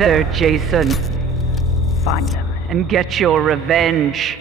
there, Jason. Find them and get your revenge.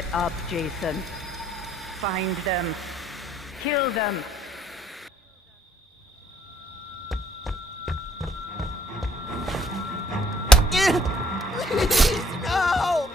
Get up, Jason. Find them. Kill them. Please, no!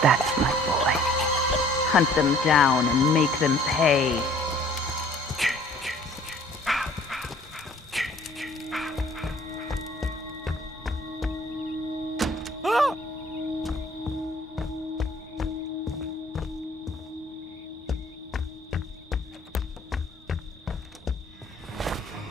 That's my. Hunt them down and make them pay.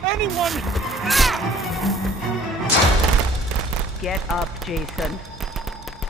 Anyone! Get up, Jason.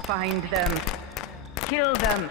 Find them. Kill them.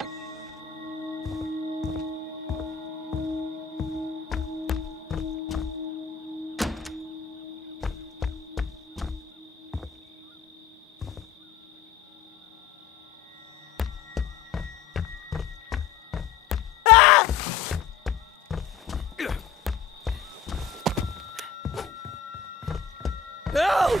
Ugh.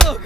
Help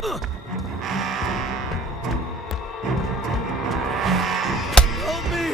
me!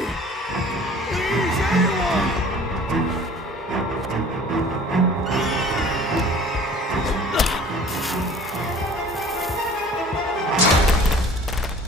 Please, anyone!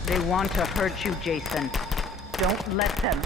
They want to hurt you, Jason. Don't let them.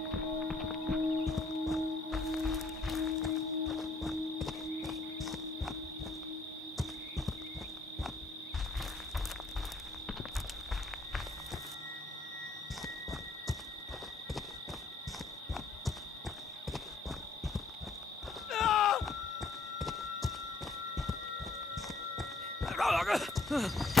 Vorlage.